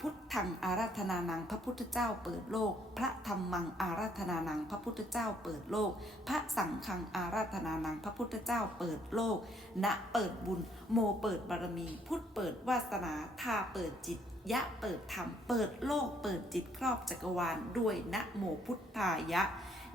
พุทธังอาราธนานังพระพุทธเจ้าเปิดโลก พระธรรมังอาราธนานังพระพุทธเจ้าเปิดโลก พระสังฆังอาราธนานังพระพุทธเจ้าเปิดโลก ณเปิดบุญ โมเปิดบารมี พุทธเปิดวาสนาทาเปิดจิต ยะเปิดธรรม เปิดโลก เปิดจิตครอบจักรวาลด้วยนะโมพุทธายะ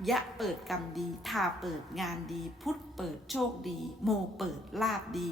ยะเปิดกรรมดีทาเปิดงานดี พุทธเปิดโชคดี โมเปิดลาบดี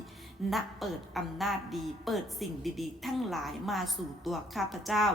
ณเปิดอำนาจดี เปิดสิ่งดีๆ ทั้งหลายมาสู่ตัวข้าพเจ้า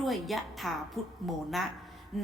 ด้วยยะถาพุทธโมนะ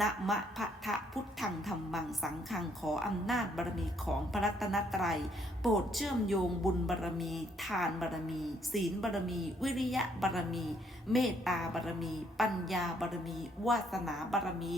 นะมะพะทะพุทธังธรรมังสังฆังขออำนาจบารมีของพระรัตนตรัย โปรดเชื่อมโยงบุญบารมี ทานบารมี ศีลบารมี วิริยะบารมี เมตตาบารมี ปัญญาบารมี วาสนาบารมี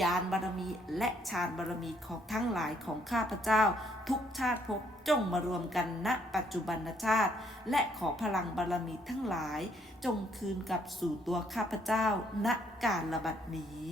ญาณบารมี และฌานบารมีของทั้งหลายของข้าพเจ้า ทุกชาติภพจงมารวมกันณปัจจุบันชาติ และขอพลังบารมีทั้งหลาย จงคืนกลับสู่ตัวข้าพเจ้าณการระบัดนี้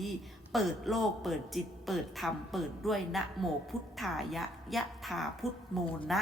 เปิดโลก เปิดจิต เปิดธรรม เปิดด้วยนะโมพุทธายะยะถาพุทโมนะ